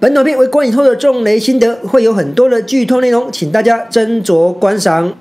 本短片为观影后的重雷心得，会有很多的剧透内容，请大家斟酌观赏。《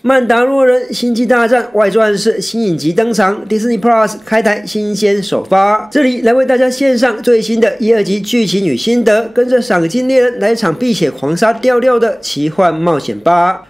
曼达洛人：星际大战外传》是新影集登场，Disney Plus 开台新鲜首发。这里来为大家献上最新的一、二集剧情与心得，跟着赏金猎人来一场碧血狂杀调调的奇幻冒险吧。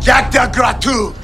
Jack the Gratu!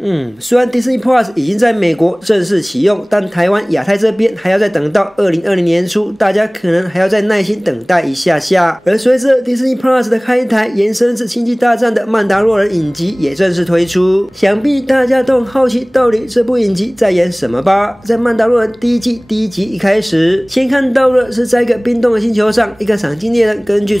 嗯，虽然 Disney Plus 已经在美国正式启用，但台湾亚太这边还要再等到二零二零年初，大家可能还要再耐心等待一下下。而随着 Disney Plus 的开台，延伸至星际大战的曼达洛人影集也正式推出，想必大家都很好奇，到底这部影集在演什么吧？在曼达洛人第一季第一集一开始，先看到的是在一个冰冻的星球上，一个赏金猎人根据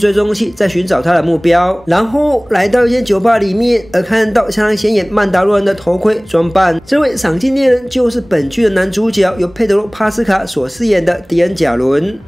追踪器在寻找他的目标，然后来到一间酒吧里面，而看到相当显眼曼达洛人的头。头盔装扮，这位赏金猎人就是本剧的男主角，由佩德罗·帕斯卡所饰演的迪恩·贾伦。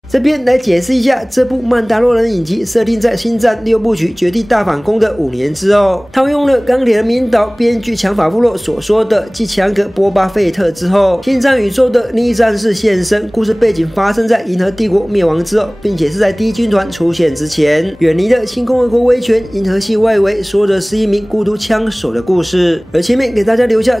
这边来解释一下，这部《曼达洛人》影集设定在《星战六部曲：绝地大反攻》的五年之后，套用了钢铁人名导编剧强法布洛所说的，继强格波巴费特之后，星战宇宙的逆战士现身。故事背景发生在银河帝国灭亡之后，并且是在第一军团出现之前，远离了星空王国威权。银河系外围说的是一名孤独枪手的故事。而前面给大家留下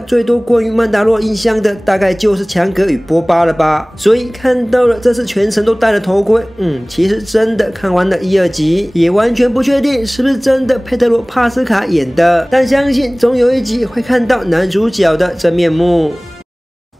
最多关于曼达洛印象的，大概就是强格与波巴了吧。所以看到了这次全程都带了。头盔，嗯，其实真的看完了一二集，也完全不确定是不是真的佩德罗·帕斯卡演的，但相信总有一集会看到男主角的真面目。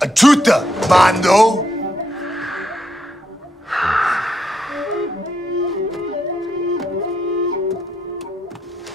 A truth, Mando.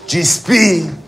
GSP.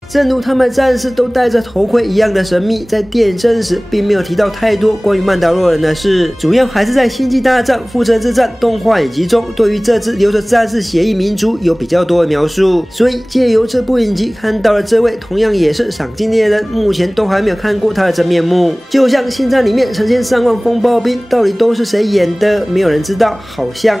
正如他们战士都戴着头盔一样的神秘，在电影真实并没有提到太多关于曼达洛人的事，主要还是在《星际大战：复仇之战》动画影集中，对于这支留着战士血裔民族有比较多的描述。所以借由这部影集看到了这位同样也是赏金猎人，目前都还没有看过他的真面目。就像《星战》里面成千上万风暴兵到底都是谁演的，没有人知道，好像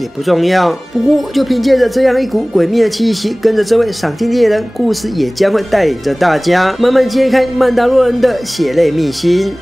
也不重要。不过就凭借着这样一股诡秘的气息，跟着这位赏金猎人，故事也将会带。领着大家慢慢揭开曼达洛人的血泪秘辛。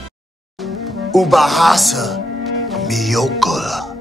Ubahasa Miyokola.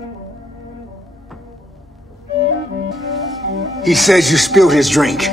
He says you spilled his drink.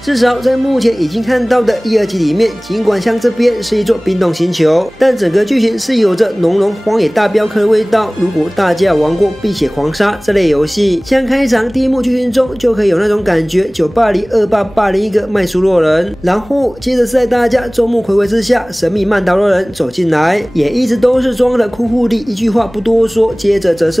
至少在目前已经看到的一二集里面，尽管像这边是一座冰冻星球，但整个剧情是有着浓浓荒野大镖客的味道。如果大家玩过《碧血狂杀》这类游戏，像开场第一幕剧情中就可以有那种感觉：酒吧里恶霸霸凌一个麦苏洛人，然后接着是在大家众目睽睽之下，神秘曼达洛人走进来，也一直都是装的酷酷的，一句话不多说。接着则是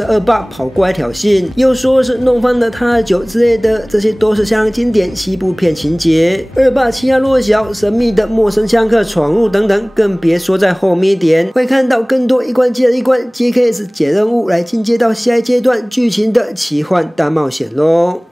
恶霸跑过来挑衅，又说是弄翻了他的酒之类的，这些都是相经典西部片情。节二霸欺压弱小，神秘的陌生枪客闯入等等，更别说在后面一点会看到更多一关接着一关接 case 解任务来进阶到下一阶段剧情的奇幻大冒险喽。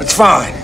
It's fine.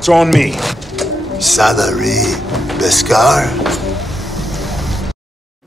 It's on me. Salary, Beskar.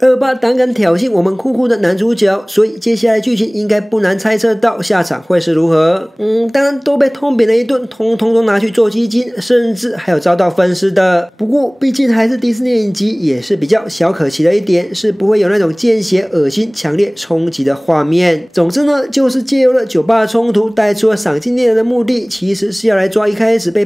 恶霸胆敢挑衅我们酷酷的男主角，所以接下来剧情应该不难猜测到下场会是如何。嗯，当然都被痛扁了一顿，通通都拿去做基金，甚至还有遭到分尸的。不过毕竟还是迪士尼影集，也是比较小可惜的一点，是不会有那种见血、恶心、强烈冲击的画面。总之呢，就是借由了酒吧冲突，带出了赏金猎人的目的，其实是要来抓一开始被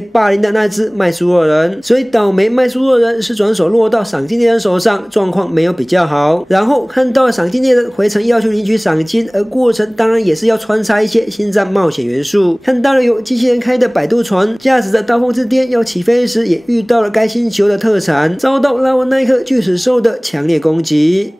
霸凌的那只卖猪肉人。所以倒霉卖猪肉人是转手落到赏金猎人手上，状况没有比较。好，然后看到赏金猎人回城要求领取赏金，而过程当然也是要穿插一些心脏冒险元素。看到了有机器人开的摆渡船，驾驶着刀锋之巅要起飞时，也遇到了该星球的特产，遭到拉文奈克巨齿兽的强烈攻击。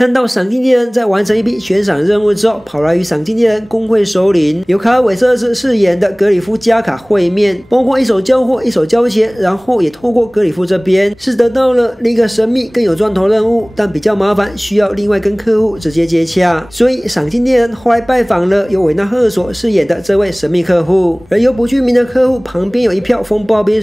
看到赏金猎人在完成一笔悬赏任务之后，跑来与赏金猎人工会首领由卡尔韦瑟斯饰演的格里夫加卡会面，包括一手交货，一手交钱，然后也透过格里夫这边是得到了另一个神秘更有赚头任务，但比较麻烦，需要另外跟客户直接接洽。所以赏金猎人后来拜访了由维纳赫索饰演的这位神秘客户，而由不具名的客户旁边有一票风暴兵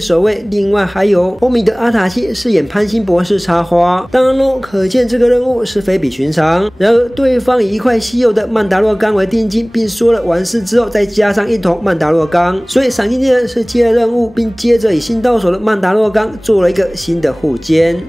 守卫，另外还有欧米德阿塔西饰演潘辛博士插花。当然喽，可见这个任务是非比寻常。然而对方以一块稀有的曼达洛钢为定金，并说了完事之后再加上一桶曼达洛钢，所以赏金猎人是接了任务，并接着以新到手的曼达洛钢做了一个新的护肩。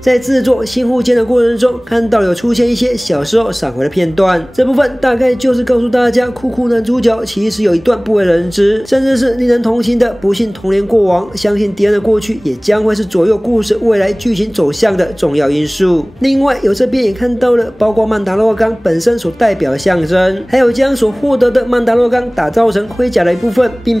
在制作新护肩的过程中，看到有出现一些小时候闪回的片段，这部分大概就是告诉大家，酷酷男主角其实有一段不为人知，甚至是令人同情的不幸童年过往。相信敌人的过去也将会是左右故事未来剧情走向的重要因素。另外，有这边也看到了，包括曼达洛钢本身所代表的象征，还有将所获得的曼达洛钢打造成盔甲的一部分，并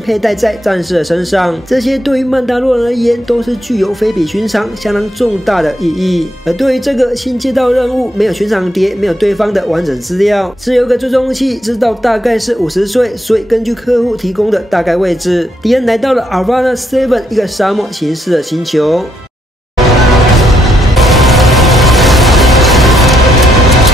佩戴在战士的身上。这些对于曼达洛人而言，都是具有非比寻常、相当重大的意义。而对于这个新接到任务，没有悬赏碟，没有对方的完整资料，只有个追踪器，知道大概是五十岁，所以根据客户提供的大概位置，敌人来到了 Arvana Seven 一个沙漠形式的星球。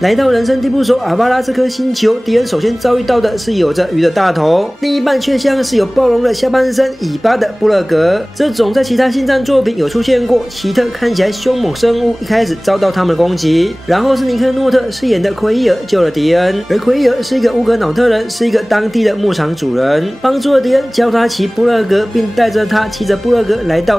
来到人生地不熟阿巴拉这颗星球，敌人首先遭遇到的是有着鱼的大头，另一半却像是有暴龙的下半身尾巴的布勒格。这种在其他星战作品有出现过奇特看起来凶猛生物，一开始遭到他们的攻击，然后是尼克诺特饰演的奎尔救了迪恩，而奎尔是一个乌格瑙特人，是一个当地的牧场主人，帮助了迪恩教他骑布勒格，并带着他骑着布勒格来到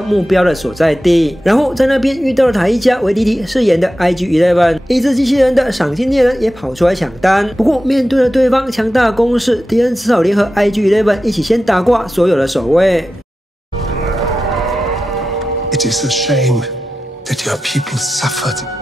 目标的所在地，然后在那边遇到了塔伊加维迪迪饰演的 IG Eleven，一只机器人的赏。赏金猎人也跑出来抢单，不过面对了对方强大的攻势，敌人只好联合 IG Eleven 一起先打挂所有的守卫。It is a shame that your people suffered.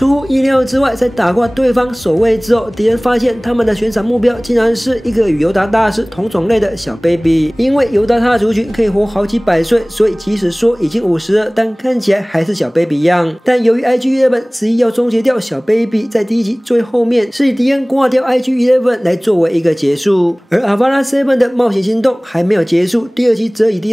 出乎意料之外，在打挂对方守卫之后，敌人发现他们的悬赏目标竟然是一个与尤达大师同种类的小 baby。因为尤达他的族群可以活好几百岁，所以即使说已经五十了，但看起来还是小 baby 样。但由于 IG Eleven 执意要终结掉小 baby，在第一集最后面是以敌人挂掉 IG Eleven 来作为一个结束。而 Avara Seven 的冒险行动还没有结束，第二集则以敌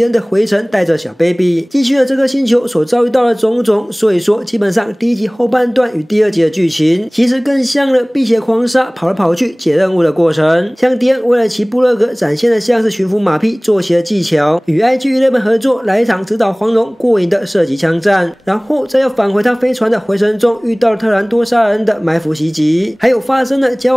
人的回程带着小 baby 继续了这颗星球所遭遇到的种种。所以说，基本上第一集后半段。与第二集的剧情其实更像了辟邪狂杀跑来跑去解任务的过程，像迪恩为了骑布洛格展现的像是驯服马匹坐骑的技巧，与 IG Eleven 合作来一场指导黄蓉过瘾的射击枪战，然后在要返回他飞船的回程中遇到了特兰多杀人的埋伏袭击，还有发生了交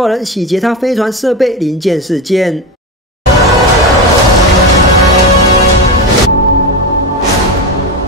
往人洗劫他飞船设备零件事件。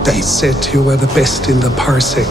They said you were the best in the parsec.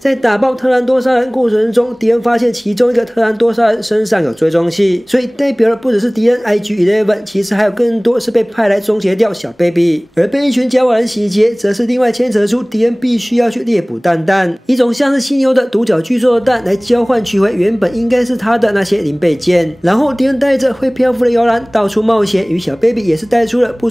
在打爆特兰多杀人过程中，敌人发现其中一个特兰多杀人身上有追踪器，所以代表的不只是敌人 IG Eleven，其实还有更多是被派来终结掉小 baby。而被一群甲瓦人洗劫，则是另外牵扯出敌人必须要去猎捕蛋蛋，一种像是犀牛的独角巨兽的蛋，来交换取回原本应该是他的那些零配件。然后敌人带着会漂浮的摇篮到处冒险，与小 baby 也是带出了不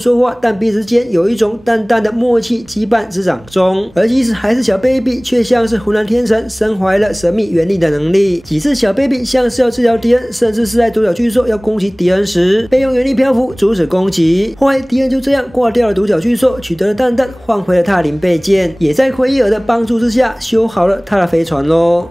说话，但彼此间有一种淡淡的默契羁绊之掌中。而即使还是小 baby，却像是湖南。天神身怀了神秘原力的能力，几次小 baby 像是要治疗敌人，甚至是在独角巨兽要攻击敌人时，被用原力漂浮阻止攻击。后来敌人就这样挂掉了独角巨兽，取得了蛋蛋，换回了他的零备件，也在奎伊尔的帮助之下修好了他的飞船喽。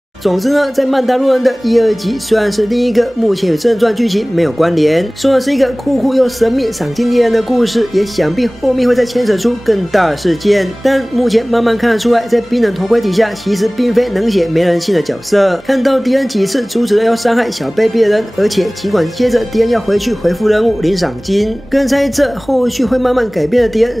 总之呢，在《曼达洛人》的一、二集虽然是另一个目前与正传剧情没有关联，说的是一个酷酷又神秘、赏金猎人的故事，也想必后面会再牵扯出更大的事件。但目前慢慢看得出来，在冰冷头盔底下，其实并非冷血没人性的角色。看到敌人几次阻止了要伤害小 baby 的人，而且尽管接着敌人要回去回复任务领赏金，更猜测后续会慢慢改变的敌人，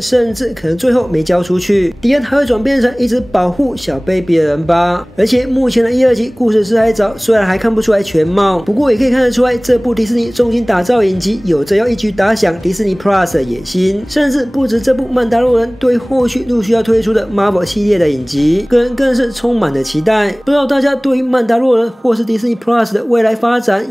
甚至可能最后没交出去，敌人还会转变成一直保护小 baby 的人吧。而且目前的一二、二集故事是还早，虽然还看不出来全貌，不过也可以看得出来，这部迪士尼重金打造影集有着要一举打响迪士尼 Plus 的野心，甚至不止这部《曼达洛人》，对后续陆续要推出的 Marvel 系列的影集，个人更是充满了期待。不知道大家对于《曼达洛人》或是迪士尼 Plus 的未来发展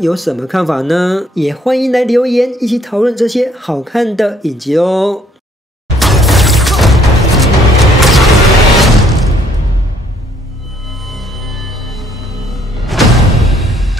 有什么看法呢？也欢迎来留言一起讨论这些好看的影集哦。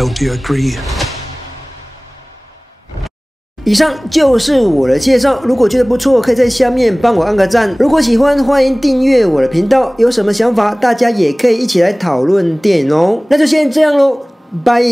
Don't you agree? 以上就是我的介绍，如果觉得不错，可以在下面帮我按个赞。如果喜欢，欢迎订阅我的频道。有什么想法，大家也可以一起来讨论电影哦。那就先这样喽，拜。